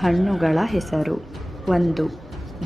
ಹಣ್ಣುಗಳ ಹೆಸರು. ಒಂದು,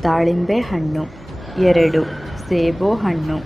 ದಾಳಿಂಬೆ ಹಣ್ಣು. ಎರಡು, ಸೇಬು ಹಣ್ಣು.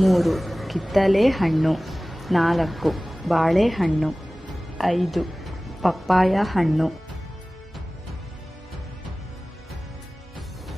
ಮೂರು, ಕಿತ್ತಲೆ ಹಣ್ಣು. ನಾಲ್ಕು ಬಾಳೆಹಣ್ಣು ಐದು, ಪಪ್ಪಾಯ ಹಣ್ಣು.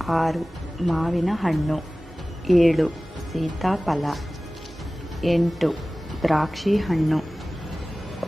ಆರು, ಮಾವಿನ ಹಣ್ಣು. ಏಳು, ಸೀತಾಫಲ. ಎಂಟು, ದ್ರಾಕ್ಷಿ ಹಣ್ಣು.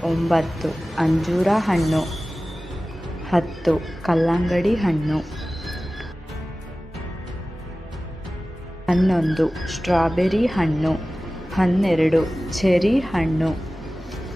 ಒಂಬತ್ತು, ಅಂಜೂರ ಹಣ್ಣು. ಹತ್ತು. ಕಲ್ಲಂಗಡಿ ಹಣ್ಣು. ಹನ್ನೊಂದು. ಸ್ಟ್ರಾಬೆರಿ ಹಣ್ಣು. ಹನ್ನೆರಡು. ಚೆರಿ ಹಣ್ಣು.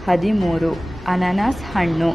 ಹದಿಮೂರು. ಅನಾನಸ್ ಹಣ್ಣು.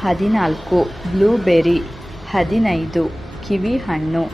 ಹದಿನಾಲ್ಕು. ಬ್ಲೂಬೆರಿ. ಹದಿನೈದು. ಕಿವಿ ಹಣ್ಣು.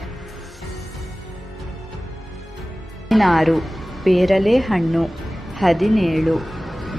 ಹದಿನಾರು. ಪೇರಲೆ ಹಣ್ಣು. ಹದಿನೇಳು.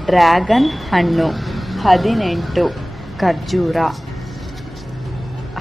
ಡ್ರ್ಯಾಗನ್ ಹಣ್ಣು. ಹದಿನೆಂಟು. ಖರ್ಜೂರ.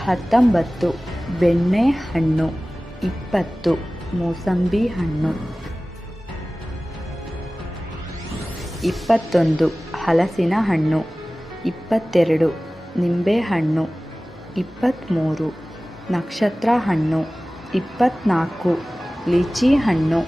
ಹತ್ತೊಂಬತ್ತು ಬೆಣ್ಣೆಹಣ್ಣು ಇಪ್ಪತ್ತು, ಮೂಸಂಬಿ ಹಣ್ಣು. ಇಪ್ಪತ್ತೊಂದು, ಹಲಸಿನ ಹಣ್ಣು. ಇಪ್ಪತ್ತೆರಡು ನಿಂಬೆಹಣ್ಣು ಇಪ್ಪತ್ತ್ಮೂರು ನಕ್ಷತ್ರ ಹಣ್ಣು. ಇಪ್ಪತ್ತ್ನಾಲ್ಕು ಲೀಚಿ ಹಣ್ಣು.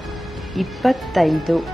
ಇಪ್ಪತ್ತೈದು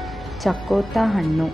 ಚಕೋತ ಹಣ್ಣು.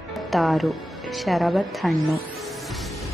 ಇಪ್ಪತ್ತಾರು, ಶರಬತ್ ಹಣ್ಣು.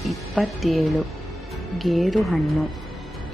ಇಪ್ಪತ್ತೇಳು. ಗೇರು ಹಣ್ಣು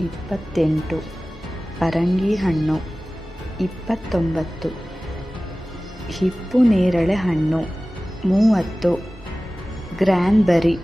ಇಪ್ಪತ್ತೆಂಟು. ಪರಂಗಿ ಹಣ್ಣು ಇಪ್ಪತ್ತೊಂಬತ್ತು. ಹಿಪ್ಪು ನೇರಳೆ ಹಣ್ಣು ಮೂವತ್ತು. ಗ್ರ್ಯಾನ್ಬೆರಿ